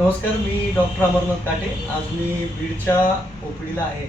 नमस्कार मी डॉक्टर अमरनाथ काटे. आज मी बीडच्या ओपीडीला आहे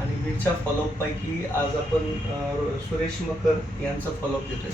आणि बीडच्या फॉलोअपपैकी आज आपण सुरेश मकर यांचा फॉलोअप घेतोय.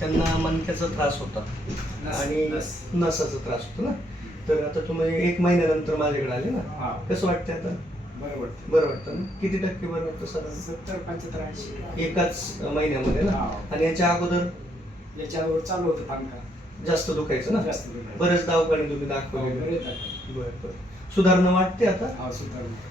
त्यांना मणक्याचा त्रास होता आणि नस. नसाचा त्रास होता ना? तर आता तुम्ही एक महिन्यानंतर माझ्याकडे आले ना? कसं वाटतंय आता? बरं वाटतं बरं वाटतं ना? किती टक्के बरं वाटतं साधारण? सत्तर पंच्याहत्तर ऐंशी एकाच महिन्यामध्ये ना. आणि याच्या अगोदर? याच्यावर चालू होतं फांका जास्त दुखायचं ना जास्त दुखायचं. बरेच दवाखाने तुम्ही हो, दाखवले. बरं बरं सुधारणा वाटते आता हा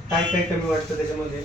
काय काय कमी वाटतं त्याच्यामध्ये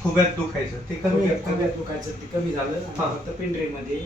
खुब्यात दुखायचं ते कमी आहे का? खोग्यात दुखायचं ते कमी झालं आणि हा. फक्त पिंढरीमध्ये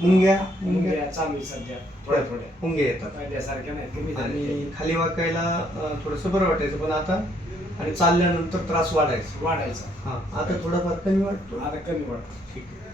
मुंग्या मुंग्या. मुंग्या चालू आहे सध्या. थोड्या थोड्या. मुंग्या येतात. पहिल्यासारख्या नाही कमी झाल्या आणि खाली वाकायला अं, थोडंसं बरं वाटायचं पण आता आणि चालल्यानंतर त्रास वाढायचा. वाढायचा. हा आता थोडाफार कमी वाटतो आता कमी वाटतं ठीक आहे.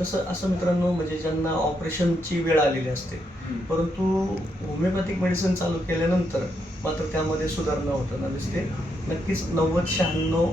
तसं असं मित्रांनो म्हणजे ज्यांना ऑपरेशनची वेळ आलेली असते परंतु होमिओपॅथिक मेडिसिन चालू केल्यानंतर मात्र त्यामध्ये सुधारणा होताना दिसते. नक्कीच नव्वद शहाण्णव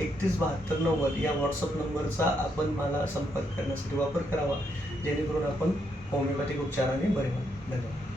एकतीस बहात्तर नव्वद या व्हॉट्सअप नंबरचा आपण मला संपर्क करण्यासाठी वापर करावा जेणेकरून आपण होमिओपॅथिक उपचाराने बरे व्हाल. धन्यवाद.